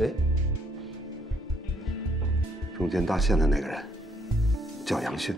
谁？中间搭线的那个人叫杨迅。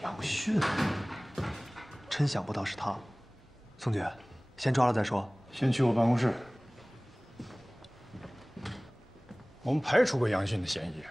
杨迅，真想不到是他。宋局，先抓了再说。先去我办公室。我们排除过杨迅的嫌疑。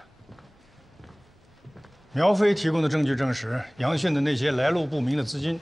苗飞提供的证据证实，杨迅的那些来路不明的资金，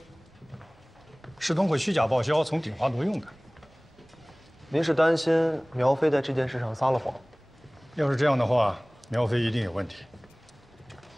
是通过虚假报销从鼎华挪用的。您是担心苗飞在这件事上撒了谎？要是这样的话，苗飞一定有问题。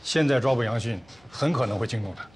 现在抓捕杨迅，很可能会惊动他。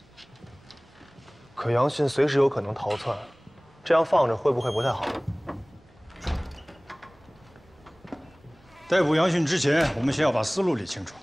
可杨迅随时有可能逃窜，这样放着会不会不太好？逮捕杨迅之前，我们先要把思路理清楚。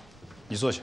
你坐下。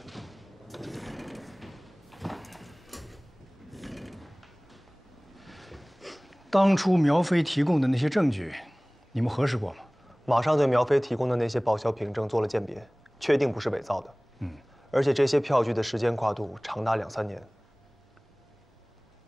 当初苗飞提供的那些证据，你们核实过吗？马上对苗飞提供的那些报销凭证做了鉴别，确定不是伪造的。嗯，而且这些票据的时间跨度长达两三年。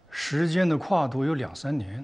时间的跨度有两三年，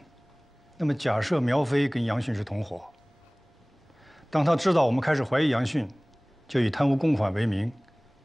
那么假设苗飞跟杨迅是同伙。当他知道我们开始怀疑杨迅，就以贪污公款为名，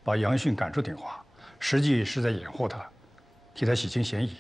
把杨迅赶出鼎华，实际是在掩护他，替他洗清嫌疑。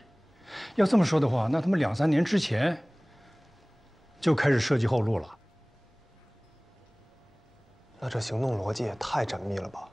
要这么说的话，那他们两三年之前就开始设计后路了。那这行动逻辑也太缜密了吧？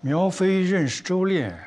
苗飞认识周炼，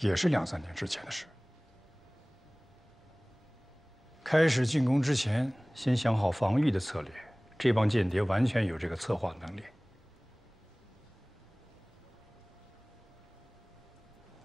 也是两三年之前的事。开始进攻之前，先想好防御的策略。这帮间谍完全有这个策划能力。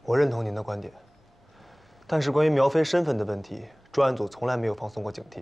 我认同您的观点，但是关于苗飞身份的问题，专案组从来没有放松过警惕。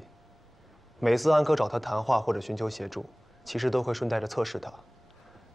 每次安科找他谈话或者寻求协助，其实都会顺带着测试他。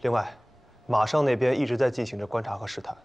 另外，马上那边一直在进行着观察和试探。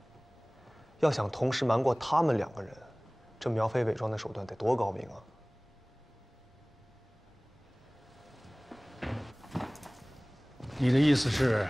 要想同时瞒过他们两个人，这苗飞伪装的手段得多高明啊！你的意思是，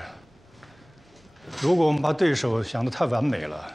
如果我们把对手想得太完美了，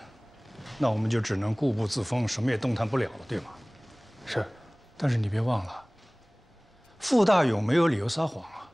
那我们就只能固步自封，什么也动弹不了了，对吗？是。但是你别忘了，傅大勇没有理由撒谎啊。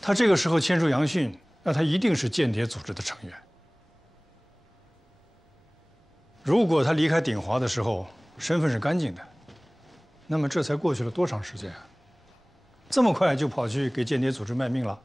他这个时候牵出杨迅，那他一定是间谍组织的成员。如果他离开鼎华的时候身份是干净的，那么这才过去了多长时间啊？这么快就跑去给间谍组织卖命了？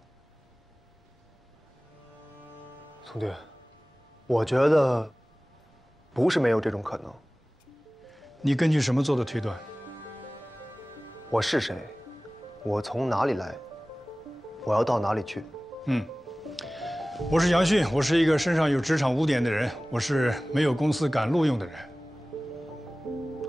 宋队，我觉得不是没有这种可能。你根据什么做的推断？我是谁？我从哪里来？我要到哪里去？嗯，我是杨迅，我是一个身上有职场污点的人，我是没有公司敢录用的人。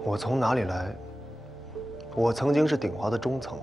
我从哪里来？我曾经是鼎华的中层，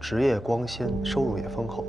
职业光鲜，收入也丰厚，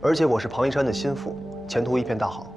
而且我是庞一山的心腹。前途一片大好，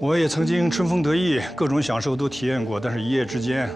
我也曾经春风得意，各种享受都体验过，但是一夜之间，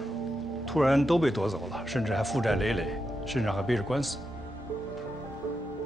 突然都被夺走了，甚至还负债累累，身上还背着官司。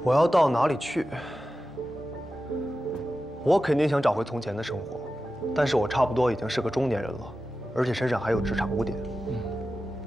我要到哪里去？我肯定想找回从前的生活，但是我差不多已经是个中年人了，而且身上还有职场污点，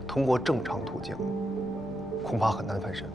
通过正常途径，恐怕很难翻身。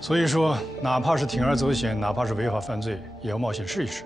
所以说，哪怕是铤而走险，哪怕是违法犯罪，也要冒险试一试。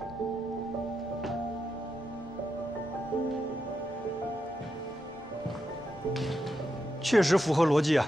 确实符合逻辑啊。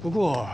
不过，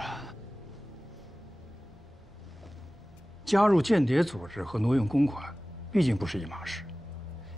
加入间谍组织和挪用公款，毕竟不是一码事。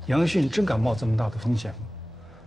杨迅真敢冒这么大的风险吗？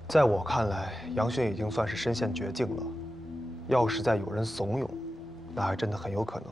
在我看来，杨迅已经算是身陷绝境了。要是再有人怂恿，那还真的很有可能。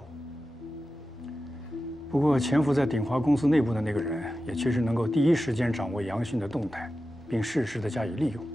不过，潜伏在鼎华公司内部的那个人，也确实能够第一时间掌握杨迅的动态，并适时的加以利用。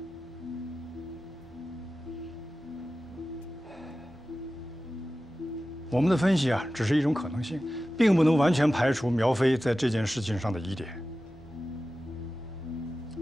我们的分析啊，只是一种可能性，并不能完全排除苗飞在这件事情上的疑点。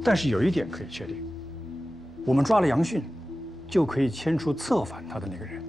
但是有一点可以确定，我们抓了杨迅，就可以牵出策反他的那个人。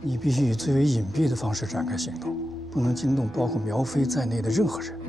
你必须以最为隐蔽的方式展开行动，不能惊动包括苗飞在内的任何人。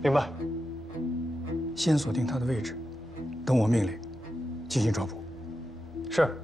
明白。先锁定他的位置，等我命令，进行抓捕。是。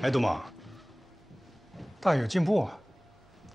哎，杜马，大有进步啊！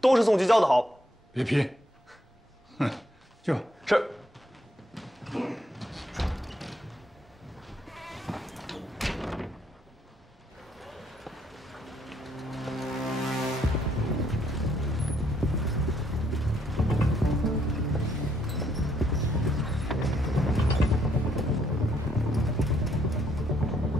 都是宋局教的好。别贫。哼，就。是。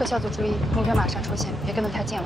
各小组注意，目标马上出现，别跟得太近了。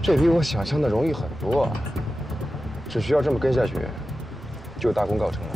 这比我想象的容易很多，只需要这么跟下去，就大功告成了。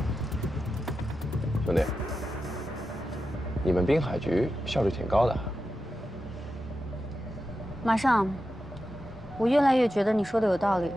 兄弟，你们滨海局效率挺高的。马上，我越来越觉得你说的有道理。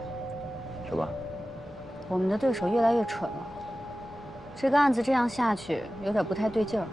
什么？我们的对手越来越蠢了。这个案子这样下去，有点不太对劲儿。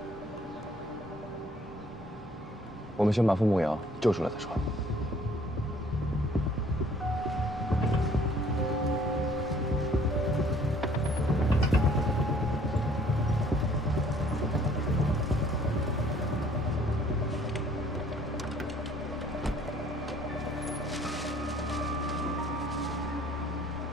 我们先把付梦瑶救出来再说。